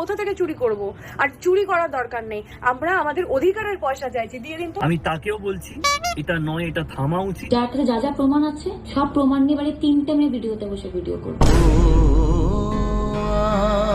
কোথা থেকে চুরি করব? আর চুরি করার দরকার নেই। আমরা আমাদের অধিকারের পয়সা চাইছি। দিয়ে দিন তো। আমি তাকেও বলছি এটা নয় এটা থামা উচিত। যার কাছে যা যা প্রমাণ আছে সব প্রমাণ নিয়ে এবারে তিনটে মেয়ে ভিডিওতে বসে ভিডিও করব।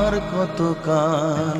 আর কতকাল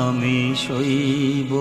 আমি সইব?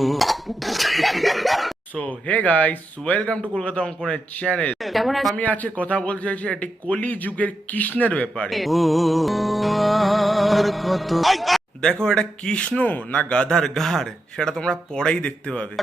So hey guys welcome to Kolkata অঙ্কনের চ্যানেল কেমন আছেন? আমি আজকে কথা বলতে চাইছি একটি কলি যুগের কৃষ্ণের ব্যাপারে। ও আর কত দেখো এটা কৃষ্ণ না গাধার ঘাড় সেটা তোমরা পরেই দেখতে পাবে।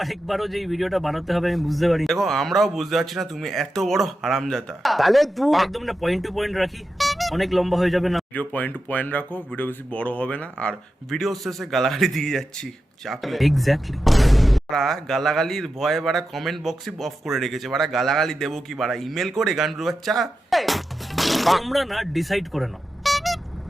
আরেকবারও যে ভিডিওটা বানাতে হবে আমি বুঝতে পারি দেখো আমরাও বুঝতে পারছি না তুমি এত বড় হারামজাতা তাহলে তুই একদম না পয়েন্ট টু পয়েন্ট রাখি। অনেক লম্বা হয়ে যাবে না। ভিডিও পয়েন্ট টু পয়েন্ট রাখো ভিডিও বেশি বড় হবে না। আর ভিডিও শেষে গালাগালি দিয়ে যাচ্ছি চাপ নেই। এক্স্যাক্টলি বাড়া গালাগালির ভয়ে বাড়া কমেন্ট বক্সই অফ করে রেখেছে। বাড়া গালাগালি দেবো কি? বাড়া ইমেল করে গান্ডুর বাচ্চা তোমরা না ডিসাইড করে নাও।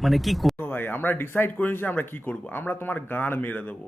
মানে কি করব ভাই আমরা ডিসাইড করেছি আমরা কি করব। আমরা তোমার গান মেরে দেবো।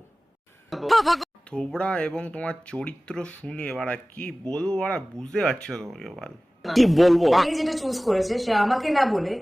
থোবড়া এবং তোমার চরিত্র শুনে বাড়া কি বলব বাড়া বুঝতে পারছি না তোমাকে ভালো সে যেটা চুজ করেছে সে আমাকে না বলে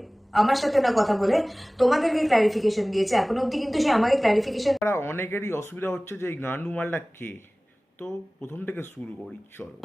আমার সাথে না কথা বলে তোমাদেরকে ক্লারিফিকেশন দিয়েছে। এখনও অবধি কিন্তু সে আমাকে ক্লারিফিকেশন অনেকেরই অসুবিধা হচ্ছে যে এই গান্ডু মালটা কে? তো প্রথম থেকে শুরু করি চলো।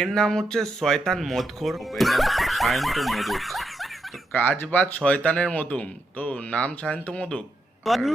এর নাম হচ্ছে শয়তান মদখোর এর নাম সায়ন্ত মোদক কাজ বাজ শয়তানের মতন তো নাম সায়ন্ত মোদক।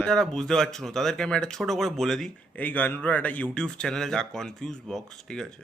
যারা বুঝতে পারছ না তাদেরকে আমি একটা ছোট করে বলে দিই। এই গান্ডুটার একটা ইউটিউব চ্যানেলে যা কনফিউজ বক্স ঠিক আছে?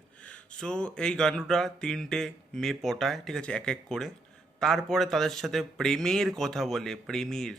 সো এই গান্ডুটা তিনটে মেয়ে পটায় ঠিক আছে এক এক করে। তারপরে তাদের সাথে প্রেমের কথা বলে প্রেমের।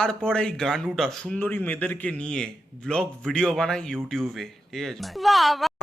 তারপর এই গান্ডুটা সুন্দরী মেয়েদেরকে নিয়ে ব্লগ ভিডিও বানায় ইউটিউবে ঠিক আছে?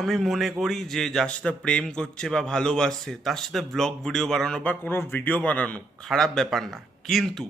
আমি মনে করি যে যার সাথে প্রেম করছে বা ভালোবাসছে তার সাথে ব্লগ ভিডিও বানানো বা কোনো ভিডিও বানানো খারাপ ব্যাপার না। কিন্তু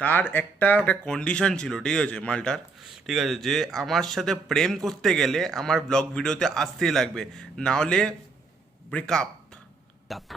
তার একটা একটা কন্ডিশন ছিল ঠিক আছে মালটার? ঠিক আছে যে আমার সাথে প্রেম করতে গেলে আমার ব্লগ ভিডিওতে আসতেই লাগবে না হলে ব্রেকআপ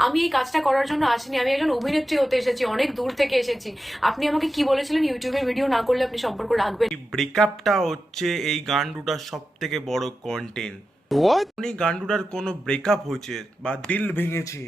আমি এই কাজটা করার জন্য আসিনি আমি একজন অভিনেত্রী হতে এসেছি অনেক দূর থেকে এসেছি। আপনি আমাকে কি বলেছিলেন? ইউটিউবে ভিডিও না করলে আপনি সম্পর্ক রাখবেন? ব্রেকআপটা হচ্ছে এই গান্ডুটার সব থেকে বড় কন্টেন্ট এই গান্ডুটার কোনো ব্রেকআপ হয়েছে বা দিল ভেঙেছে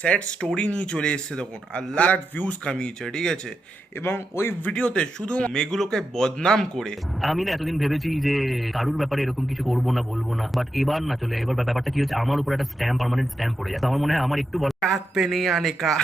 স্যাড স্টোরি নিয়ে চলে এসেছে তখন। আর লাখ ভিউজ কামিয়েছে ঠিক আছে? এবং ওই ভিডিওতে শুধু মেয়েগুলোকে বদনাম করে। আমি না এতদিন ভেবেছি যে কারুর ব্যাপারে এরকম কিছু করব না বলব না বাট এবার না চলে এবার ব্যাপারটা কি হচ্ছে? আমার উপর একটা স্ট্যাম্প পার্মানেন্ট স্ট্যাম্প পড়ে তো আমার মনে হয় আমার একটু বলা কাক পেনে আনে কা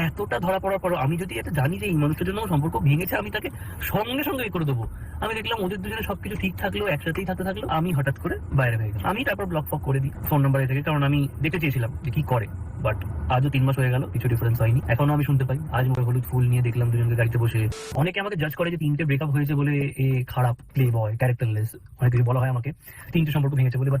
এতটা ধরা পড়ার পর আমি যদি এটা জানি যে এই মানুষটার জন্য সম্পর্ক ভেঙেছে, আমি তাকে সঙ্গে সঙ্গে করে দেবো। আমি দেখলাম ওদের দুজনে সবকিছু ঠিক থাকল, একসাথেই থাকতে থাকল। আমি হঠাৎ করে বাইরে হয়ে গেলাম। আমি তারপর ব্লক ফক করে দিই ফোন নাম্বারে থেকে কারণ আমি দেখতে চেয়েছিলাম যে কি করে। বাট আজও তিন মাস হয়ে গেল, কিছু ডিফারেন্স হয়নি। এখনও আমি শুনতে পাই। আজ মুখে হলুদ ফুল নিয়ে দেখলাম দুজনকে গাড়িতে বসে। অনেকে আমাকে জাজ করে যে তিনটে ব্রেকআপ হয়েছে বলে এ খারাপ প্লে বয় ক্যারেক্টারলেস অনেক কিছু বলা হয় আমাকে। তিনটে সম্পর্ক ভেঙেছে বলে বা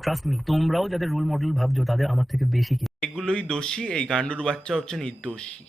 ট্রাস্ট মি তোমরাও যাদের রোল মডেল ভাবছ, তাদের আমার থেকে বেশি এগুলোই দোষী এই গান্ডুর বাচ্চা হচ্ছে নির্দোষী।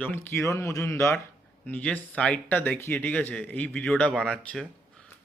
যখন কিরণ মজুমদার নিজের সাইডটা দেখিয়ে ঠিক আছে এই ভিডিওটা বানাচ্ছে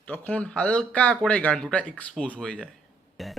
তখন হালকা করে গান্ডুটা এক্সপোজ হয়ে যায়।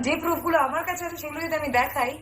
যে প্রুফগুলো আমার কাছে আছে সেগুলো যদি আমি দেখাই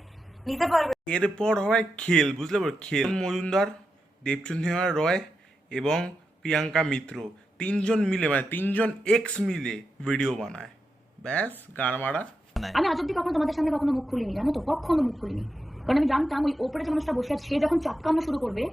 নিতে পারবে। এরপর হয় খেল বুঝলে পারো খেল মজুমদার দেবচন্দ্রিমা রয় এবং প্রিয়াঙ্কা মিত্র তিনজন মিলে মানে তিনজন এক্স মিলে ভিডিও বানায়। ব্যাস গান মারা আমি আজ অব্দি কখনো তোমাদের সামনে কখনো মুখ খুলিনি জানো তো? কখনো মুখ খুলিনি। কারণ আমি জানতাম ওই ওপরে যে মানুষটা বসে আছে সে যখন চাপকানো শুরু করবে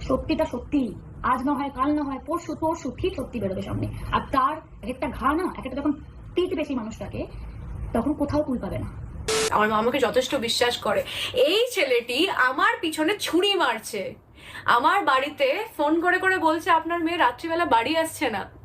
সত্যিটা সত্যি। আজ না হয় কাল না হয় পরশু পরশু ঠিক সত্যি বেরোবে সামনে। আর তার একটা ঘা না এক একটা যখন টিকবে সেই মানুষটাকে তখন কোথাও কুল পাবে না। আমার মা আমাকে যথেষ্ট বিশ্বাস করে। এই ছেলেটি আমার পিছনে ছুরি মারছে। আমার বাড়িতে ফোন করে করে বলছে আপনার মেয়ে রাত্রিবেলা বাড়ি আসছে না।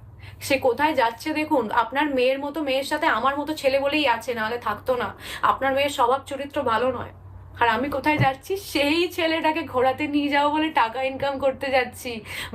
সে কোথায় যাচ্ছে দেখুন? আপনার মেয়ের মতো মেয়ের সাথে আমার মতো ছেলে বলেই আছে নাহলে থাকতো না। আপনার মেয়ের স্বভাব চরিত্র ভালো নয়। আর আমি কোথায় যাচ্ছি? সেই ছেলেটাকে ঘোরাতে নিয়ে যাব বলে টাকা ইনকাম করতে যাচ্ছি।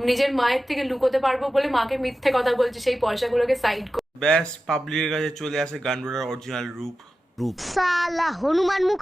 নিজের মায়ের থেকে লুকোতে পারব বলে মাকে মিথ্যে কথা বলছি সেই পয়সাগুলোকে সাইড ব্যাস পাবলিকের কাছে চলে আসে গান্ডুটার অরিজিনাল রূপ। রূপ সালা হনুমান মুখ।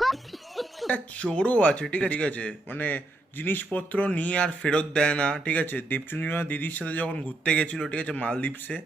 চোরও আছে ঠিক আছে? ঠিক আছে মানে জিনিসপত্র নিয়ে আর ফেরত দেয় না ঠিক আছে? দেবচন্দ্রিমা দিদির সাথে যখন ঘুরতে গেছিল ঠিক আছে মালদ্বীপসে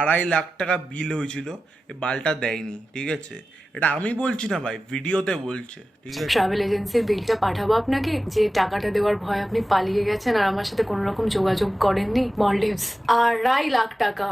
আড়াই লাখ টাকা বিল হয়েছিল এ বালটা দেয়নি ঠিক আছে? এটা আমি বলছি না ভাই ভিডিওতে বলছে ঠিক আছে? ট্রাভেল এজেন্সির বিলটা পাঠাবো আপনাকে? যে টাকাটা দেওয়ার ভয় আপনি পালিয়ে গেছেন আর আমার সাথে কোনো রকম যোগাযোগ করেননি মলডিভস আড়াই লাখ টাকা।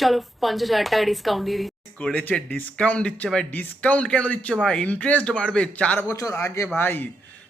চলো পঞ্চাশ হাজার টাকা ডিসকাউন্ট দিয়ে দিই করেছে ডিসকাউন্ট দিচ্ছে ভাই ডিসকাউন্ট কেন দিচ্ছে ভাই? ইন্টারেস্ট বাড়বে চার বছর আগে ভাই।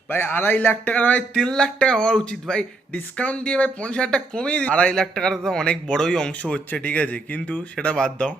ভাই, আড়াই লাখ টাকার ভাই তিন লাখ টাকা হওয়া উচিত, ভাই। ডিসকাউন্ট দিয়ে ভাই পঞ্চাশ হাজার টাকা কমিয়ে দিই আড়াই লাখ টাকাটা তো অনেক বড়ই অংশ হচ্ছে, ঠিক আছে? কিন্তু সেটা বাদ দাও।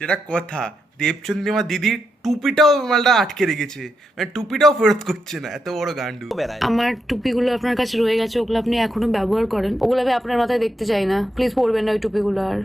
যেটা কথা দেবচন্দ্রিমা দিদির টুপিটাও মালটা আটকে রেখেছে। মানে টুপিটাও ফেরত করছে না, এত বড় গান্ডু আমার টুপিগুলো আপনার কাছে রয়ে গেছে, ওগুলো আপনি এখনও ব্যবহার করেন। ওগুলো আপনার মাথায় দেখতে চাই না। প্লিজ পরবেন না ওই টুপিগুলো আর।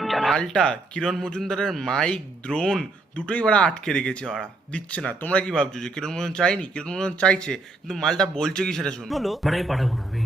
মালটা কিরণ মজুমদারের মাইক দ্রোন দুটোই ওরা আটকে রেখেছে ওরা। দিচ্ছে না। তোমরা কি ভাবছ যে কিরণ মজুম চাইনি কিরণ মজুম চাইছে কিন্তু মালটা বলছে কি সেটা শোনো। আমি পাঠাবো না আমি।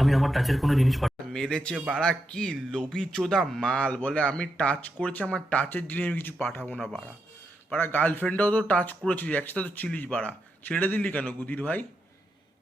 আমি আমার টাচের কোনো জিনিস পাঠাবো মেরেছে বাড়া কি? লোভী চোদা মাল বলে আমি টাচ করেছি আমার টাচের জিনিস আমি কিছু পাঠাবো না বাড়া। বাড়া গার্লফ্রেন্ডটাও তো টাচ করেছিস একসাথে তো ছিলিস বাড়া। ছেড়ে দিলি কেন গুদির ভাই?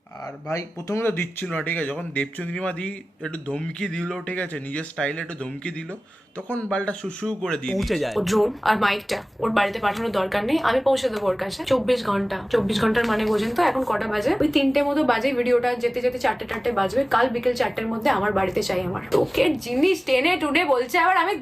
আর ভাই প্রথমে তো দিচ্ছিল না ঠিক আছে? যখন দেবচন্দ্রিমা দি একটু ধমকি দিল ঠিক আছে? নিজের স্টাইলে একটু ধমকি দিল তখন বালটা শুশু করে দিয়ে দিয়েছে। ও ড্রোন আর মাইকটা ওর বাড়িতে পাঠানোর দরকার নেই। আমি পৌঁছে দেবো ওর কাছে। চব্বিশ ঘণ্টা চব্বিশ ঘণ্টার মানে বোঝেন তো এখন কটা বাজে? ওই তিনটে মতো বাজে ভিডিওটা যেতে যেতে চারটে চারটে বাজবে। কাল বিকেল চারটের মধ্যে আমার বাড়িতে চাই আমার। তোকে জিনিস টেনে টুনে বলছে আবার আমি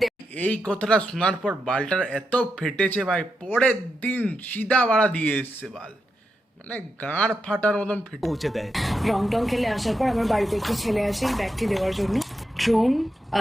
এই কথাটা শোনার পর বালটার এত ফেটেছে ভাই পরের দিন সিধা বাড়া দিয়ে এসছে বাল। মানে গাঁড় ফাটার মতন ফেটে রং টং খেলে আসার পর আমার বাড়িতে একটি ছেলে আসে এই ব্যাগটি দেওয়ার জন্য। ড্রোন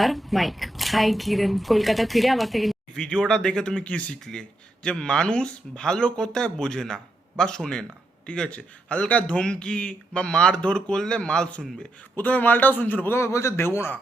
আর মাইক। হাই কিরণ কলকাতা ফিরে আমার থেকে ভিডিওটা দেখে তুমি কি শিখলে? যে মানুষ ভালো কথায় বোঝে না বা শোনে না ঠিক আছে? হালকা ধমকি বা মারধর করলে মাল শুনবে। প্রথমে মালটাও শুনছিল প্রথমে বলছে দেবো না।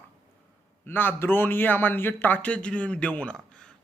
না দ্রোণ নিয়ে আমার নিজের টাচের জিনিস আমি দেবো না।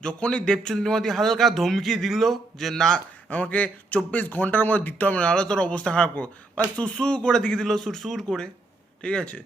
যখনই দেবচন্দ্রিমাদি হালকা ধমকি দিল যে না আমাকে চব্বিশ ঘণ্টার মধ্যে দিতে হবে, নাহলে তোর অবস্থা খারাপ করো বা সুসু করে দিয়ে দিল সুরসুর করে, ঠিক আছে?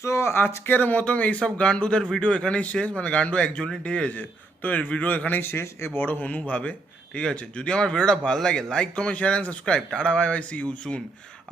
সো আজকের মতন এইসব গান্ডুদের ভিডিও এখানেই শেষ মানে গান্ডু একজনই ঠিক আছে। তো এর ভিডিও এখানেই শেষ, এ বড় হনু ভাবে, ঠিক আছে? যদি আমার ভিডিওটা ভালো লাগে like comment share and subscribe tata bye bye see you soon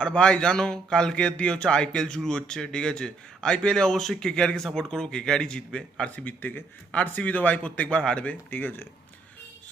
আর ভাই, জানো, কালকে দিয়ে হচ্ছে আইপিএল শুরু হচ্ছে, ঠিক আছে? আইপিএলে অবশ্যই কেকেআরকে সাপোর্ট করব কেকেআরই জিতবে আরসিবির থেকে। আরসিবি তো ভাই প্রত্যেকবার হারবে, ঠিক আছে?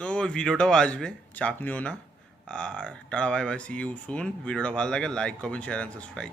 সো ভিডিওটাও আসবে, চাপ নিও না। আর tata bye bye see you soon ভিডিওটা ভালো লাগে like comment share and subscribe